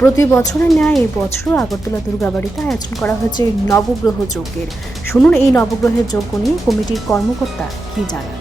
প্রতি বছরের ন্যায় এই বছরও আগরতলা দুর্গাবাড়িতে আয়োজন করা হয়েছে নবগ্রহ যজ্ঞের। শুনুন এই নবগ্রহের যজ্ঞ নিয়ে কমিটির কর্মকর্তা কি জানান।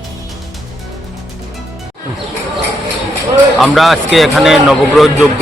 আমরা আজকে এখানে নবগ্রহ যজ্ঞ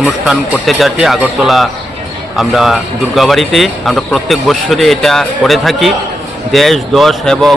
অনুষ্ঠান করতে যাচ্ছি আগরতলা। আমরা দুর্গাবাড়িতে, আমরা প্রত্যেক বৎসরে এটা করে থাকি। দেশ, দশ এবং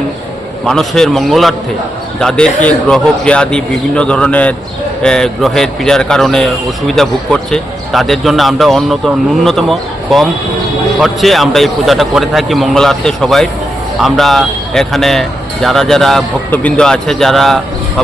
মানুষের মঙ্গলার্থে যাদেরকে গ্রহ ক্রিয়াদি বিভিন্ন ধরনের গ্রহের পীড়ার কারণে অসুবিধা ভোগ করছে। তাদের জন্য আমরা অন্যতম ন্যূনতম কম খরচে আমরা এই পূজাটা করে থাকি মঙ্গলার্থে সবাই। আমরা এখানে যারা যারা ভক্তবৃন্দ আছে, যারা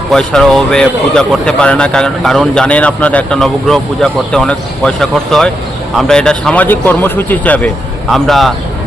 পয়সার অভাবে পূজা করতে পারে না কারণ জানেন আপনারা, একটা নবগ্রহ পূজা করতে অনেক পয়সা খরচ হয়। আমরা এটা সামাজিক কর্মসূচি হিসাবে আমরা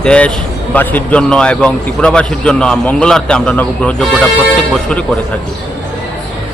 দেশবাসীর জন্য এবং ত্রিপুরাবাসীর জন্য মঙ্গলার্থে আমরা নবগ্রহ যজ্ঞটা প্রত্যেক বছরই করে থাকি।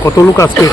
কত লোক আজকে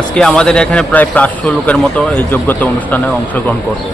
আজকে আমাদের এখানে প্রায় পাঁচশো লোকের মতো এই যোগ্যতা অনুষ্ঠানে অংশগ্রহণ করবে।